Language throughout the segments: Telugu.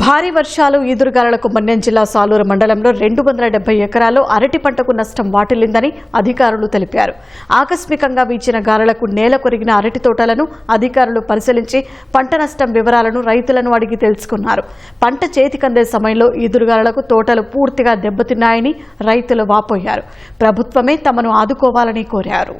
భారీ వర్షాలు ఈదురుగాలకు మన్యం జిల్లా సాలూరు మండలంలో రెండు వందల డెబ్బై ఎకరాల్లో అరటి పంటకు నష్టం వాటిల్లిందని అధికారులు తెలిపారు. ఆకస్మికంగా వీచిన గాలులకు నేల కొరిగిన అరటి తోటలను అధికారులు పరిశీలించి పంట నష్టం వివరాలను రైతులను అడిగి తెలుసుకున్నారు. పంట చేతికందే సమయంలో ఈదురుగాలకు తోటలు పూర్తిగా దెబ్బతిన్నాయని రైతులు వాపోయారు. ప్రభుత్వమే తమను ఆదుకోవాలని కోరారు.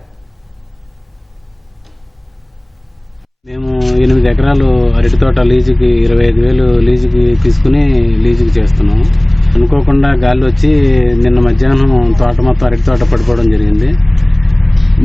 మేము ఎనిమిది ఎకరాలు అరటి తోట లీజుకి ఇరవై ఐదు వేలు లీజుకి తీసుకుని లీజుకి చేస్తున్నాం. అనుకోకుండా గాలి వచ్చి నిన్న మధ్యాహ్నం తోట మొత్తం అరటి తోట పడిపోవడం జరిగింది.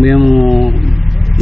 మేము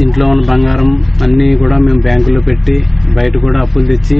ఇంట్లో ఉన్న బంగారం అన్నీ కూడా మేము బ్యాంకులో పెట్టి బయట కూడా అప్పులు తెచ్చి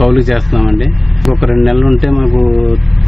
కౌలు చేస్తున్నామండి. ఒక రెండు నెలలు ఉంటే మాకు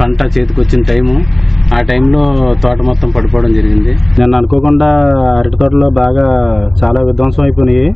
పంట చేతికి వచ్చిన టైము. ఆ టైంలో తోట మొత్తం పడిపోవడం జరిగింది. నేను అనుకోకుండా అరటి తోటలో బాగా చాలా విధ్వంసం అయిపోయినాయి.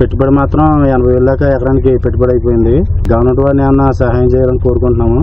పెట్టుబడి మాత్రం ఎనభై వేల దాకా ఎకరానికి పెట్టుబడి అయిపోయింది. గవర్నమెంట్ వారిని ఏమన్నా సహాయం చేయాలని కోరుకుంటున్నాము.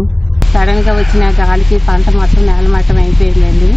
సడన్గా వచ్చిన గాలికి పంట మొత్తం నేలమట్టం అయిపోయిందండి.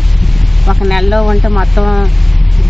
ఒక నెలలో ఉంటే మొత్తం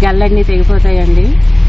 గల్లన్నీ తెగిపోతాయండి.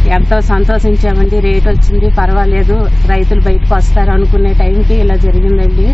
ఎంతో సంతోషించామండి. రేట్ వచ్చింది పర్వాలేదు. రైతులు బయటకు వస్తారు అనుకునే టైంకి ఇలా జరిగిందండి.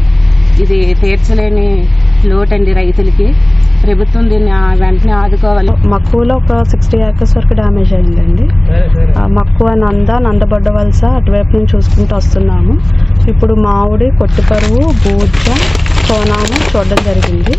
ఇది తీర్చలేని లోటండి రైతులకి. ప్రభుత్వం దీన్ని ఆ వెంటనే ఆదుకోవాలి. మక్కువలో ఒక సిక్స్టీ ఏకర్స్ వరకు డ్యామేజ్ అయిందండి. మక్కువ నంద నందబొడ్డ వలస అటువైపు నుంచి చూసుకుంటూ వస్తున్నాము. ఇప్పుడు మామిడి కొట్టుపరువు బూజ కోనాము చూడడం జరిగింది.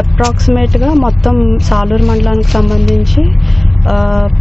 అప్రాక్సిమేట్గా మొత్తం సాలూరు మండలానికి సంబంధించి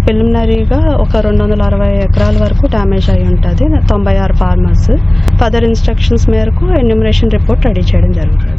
ప్రిలిమినరీగా ఒక రెండు వందల అరవై ఎకరాల వరకు డ్యామేజ్ అయి ఉంటుంది. తొంభై ఆరు ఫార్మర్స్ ఫర్దర్ ఇన్స్ట్రక్షన్స్ మేరకు ఎన్యూమరేషన్ రిపోర్ట్ రెడీ చేయడం జరుగుతుంది.